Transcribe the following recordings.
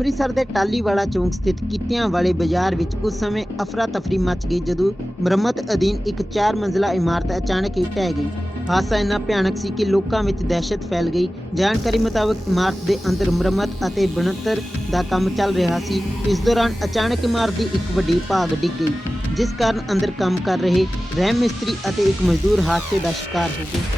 ਅੰਮ੍ਰਿਤਸਰ ਦੇ ਟਾਲੀਵਾਲਾ ਚੌਂਕ ਸਥਿਤ ਕੀਤਿਆਂ ਵਾਲੇ ਬਾਜ਼ਾਰ ਵਿੱਚ ਉਸ ਸਮੇਂ ਅਫਰਾ ਤਫਰੀ ਮਚ ਗਈ ਜਦੋਂ ਮੁਰੰਮਤ ਅਧੀਨ ਇੱਕ 4 ਮੰਜ਼ਲਾ ਇਮਾਰਤ ਅਚਾਨਕ ਹੀ ਢਹਿ ਗਈ। ਹਾਦਸਾ ਇੰਨਾ ਭਿਆਨਕ ਸੀ ਕਿ ਲੋਕਾਂ ਵਿੱਚ ਦਹਿਸ਼ਤ ਫੈਲ ਗਈ। ਜਾਣਕਾਰੀ ਮੁਤਾਬਕ ਇਮਾਰਤ ਦੇ ਅੰਦਰ ਮੁਰੰਮਤ ਅਤੇ ਬਣਤਰ ਦਾ ਕੰਮ ਚੱਲ ਰਿਹਾ ਸੀ। ਇਸ ਦੌਰਾਨ ਅਚਾਨਕ ਇਮਾਰਤ ਦੀ ਇੱਕ ਵੱਡੀ ਭਾਗ ਡਿੱਗ ਗਈ, ਜਿਸ ਕਾਰਨ ਅੰਦਰ ਕੰਮ ਕਰ ਰਹੇ ਰਹਿਮ ਮਿਸਤਰੀ ਅਤੇ ਇੱਕ ਮਜ਼ਦੂਰ ਹਾਦਸੇ ਦਾ ਸ਼ਿਕਾਰ ਹੋ ਗਏ।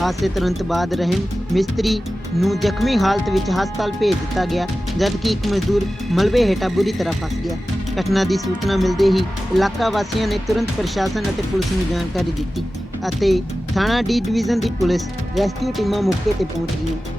ਹਾਦਸੇ ਤੁਰੰਤ ਬਾਅਦ ਰਹਿਮ ਮਿਸਤਰੀ ਨੂੰ ਜ਼ਖਮੀ ਹਾਲਤ ਵਿੱਚ ਹਸਪਤਾਲ ਭੇਜ ਦਿੱਤਾ ਗਿਆ, ਜਦਕਿ ਇੱਕ ਮਜ਼ਦੂਰ ਮਲਬੇ ਹੇਠਾਂ ਬੁਰੀ ਤਰ੍ਹਾਂ ਫਸ ਗਿਆ। ਘਟਨਾ ਦੀ ਸੂਚਨਾ ਮਿਲਦੇ ਹੀ ਇਲਾਕਾ ਵਾਸੀਆਂ ਨੇ ਤੁਰੰਤ ਪ੍ਰਸ਼ਾਸਨ ਅਤੇ ਪੁਲਿਸ ਨੂੰ ਜਾਣਕਾਰੀ ਦਿੱਤੀ ਅਤੇ ਥਾਣਾ ਡੀ ਡਿਵੀਜ਼ਨ ਦੀ ਪੁਲਿਸ ਰੈਸਕਿਊ ਟੀਮਾਂ ਮੌਕੇ ਤੇ ਪਹੁੰਚ ਗਈਆਂ।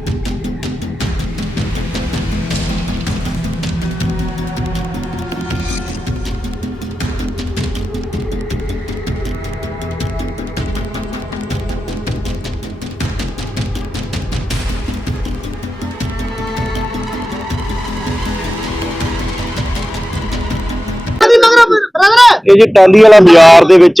ਇਹ ਜੀ ਟਾਲੀ ਵਾਲਾ ਬਾਜ਼ਾਰ ਦੇ ਵਿੱਚ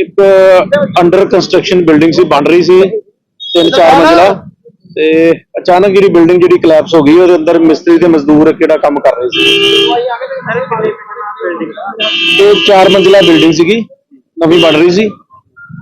ਇੱਕ ਅੰਡਰ ਕੰਸਟਰਕਸ਼ਨ ਬਿਲਡਿੰਗ ਸੀ ਬਣ ਰਹੀ ਸੀ ਤਿੰਨ ਚਾਰ ਮੰਜ਼ਲਾ। ਤੇ ਅਚਾਨਕ ਜਿਹੜੀ ਬਿਲਡਿੰਗ ਜਿਹੜੀ ਕਲੈਪਸ ਹੋ ਗਈ ਉਹਦੇ ਅੰਦਰ ਮਿਸਤਰੀ ਤੇ ਮਜ਼ਦੂਰ ਕਿਹੜਾ ਕੰਮ ਕਰ ਰਹੇ ਸੀ। ਇਹ ਚਾਰ ਮੰਜ਼ਲਾ ਬਿਲਡਿੰਗ ਸੀਗੀ ਨਵੀਂ ਬਣ ਰਹੀ ਸੀ।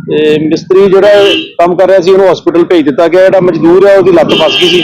ਤੇ ਮਿਸਤਰੀ ਜਿਹੜਾ ਕੰਮ ਕਰ ਰਿਹਾ ਸੀ ਉਹਨੂੰ ਹਸਪੀਟਲ ਭੇਜ ਦਿੱਤਾ ਗਿਆ। ਜਿਹੜਾ ਮਜ਼ਦੂਰ ਹੈ ਉਹਦੀ ਲੱਤ ਫਸ ਗਈ ਸੀ।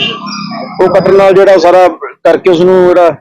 ਉਹ ਕੱਟਣ ਨਾਲ ਜਿਹੜਾ ਸਾਰਾ ਕਰਕੇ ਉਸ ਨੂੰ ਜਿਹੜਾ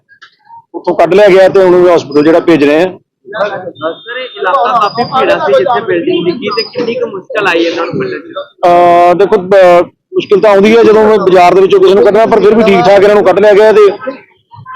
ਉੱਥੋਂ ਕੱਢ ਲਿਆ ਗਿਆ ਤੇ ਉਹਨੂੰ ਹਸਪੀਟਲ ਜਿਹੜਾ ਭੇਜ ਰਹੇ ਆ। ਸਰ ਇਹ ਇਲਾਕਾ ਕਾਫੀ ਭੀੜਾ ਸੀ ਜਿੱਥੇ ਬਿਲਡਿੰਗ ਡਿੱਗੀ ਤੇ ਕਿੰਨੀ ਕੁ ਮੁਸ਼ਕਲ ਆਈ ਇਹਨਾਂ ਨੂੰ ਮਿਲਣ ਚ ਅਹ ਦੇਖੋ ਅਹ ਮੁਸ਼ਕਿਲ ਤਾਂ ਆਉਂਦੀ ਹੈ ਜਦੋਂ ਬਾਜ਼ਾਰ ਦੇ ਵਿੱਚੋਂ ਕਿਸੇ ਨੂੰ ਕੱਢਣਾ ਪਰ ਫਿਰ ਵੀ ਠੀਕ ਠਾਕ ਇਹਨਾਂ ਨੂੰ ਕੱਢ ਲਿਆ ਗਿਆ ਤੇ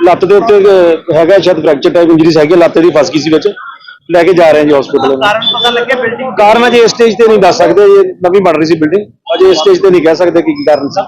ਲੱਤ ਦੇ ਉੱਤੇ ਹੈਗਾ ਸ਼ਾਇਦ ਫ੍ਰੈਕਚਰ ਟਾਈਪ ਇੰਜਰੀਸ ਹੈਗੀ ਹੈ, ਲੱਤ ਦੀ ਫਸ ਗਈ ਸੀ ਵਿੱਚ। ਲੈ ਕੇ ਜਾ ਰਹੇ ਹਾਂ ਜੀ ਹਸਪੀਟਲ ਕਾਰਨ ਪਤਾ ਲੱਗਿਆ ਬਿਲਡਿੰਗ ਕਾਰਨ ਅਜੇ ਇਸ ਸਟੇਜ ਤੇ ਨਹੀਂ ਦੱਸ ਸਕਦੇ ਇਹ ਨਵੀਂ ਬਣ ਰਹੀ ਸੀ ਬਿਲਡਿੰਗ ਅਜੇ ਇਸ ਸਟੇਜ ਤੇ ਨਹੀਂ ਕਹਿ ਸਕਦੇ ਕਿ ਕੀ ਕਾਰਨ ਸੀ।